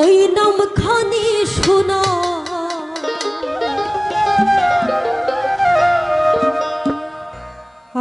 ওই নাম খানি শোনা।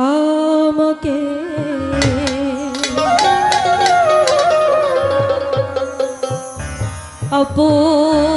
আমাকে আপন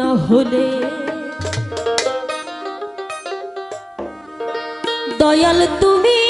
না হলে দয়াল তুমি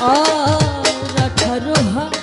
আর আঠারো হাত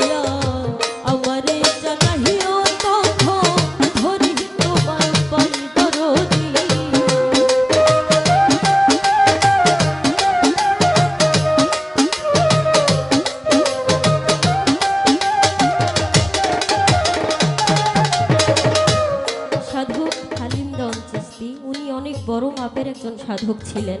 ছিলেন,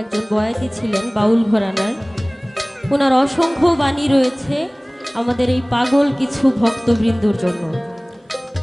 একজন বয়াতি ছিলেন বাউল ঘরানার। ওনার অসংখ্য বাণী রয়েছে আমাদের এই পাগল কিছু ভক্তবৃন্দর জন্য।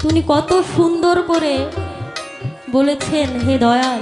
উনি কত সুন্দর করে বলেছেন, হে দয়াল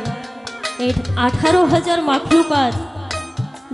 এই আঠারো হাজার মাখলুকাত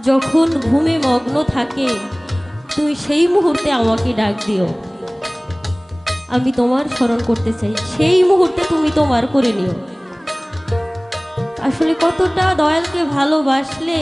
যখন ঘুমে মগ্ন থাকে তুই সেই মুহূর্তে আমাকে ডাক দিও। আমি তোমার স্মরণ করতে চাই। সেই মুহূর্তে তুমি তোমার করে নিও। আসলে কতটা দয়ালকে ভালোবাসলে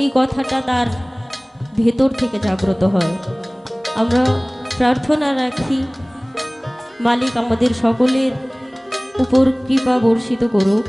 এই কথাটা তার ভেতর থেকে জাগ্রত হয়। আমরা প্রার্থনা রাখি, মালিক আমাদের সকলের উপর কৃপা বর্ষিত করুক।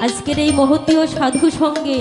আজকের এই মহতীয় সাধু সঙ্গে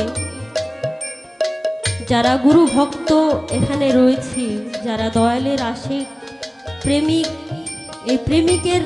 যারা গুরু ভক্ত এখানে রয়েছে, যারা দয়ালের আশিক প্রেমিক, এই প্রেমিকের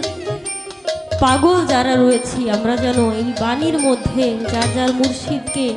পাগল যারা রয়েছি, আমরা যেন এই বাণীর মধ্যে যার যার মুর্শিদকে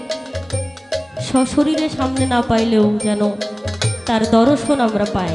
সশরীরে সামনে না পাইলেও যেন তার দর্শন আমরা পাই।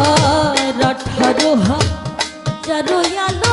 আর আঠারো হাজারো আলো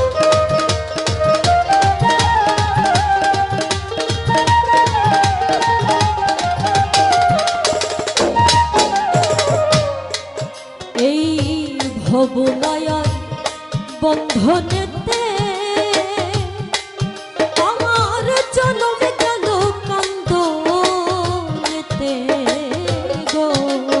chegou.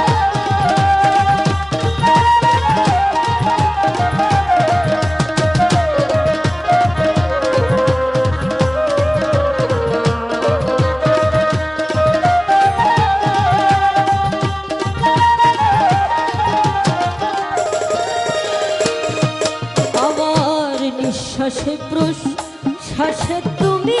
তুমি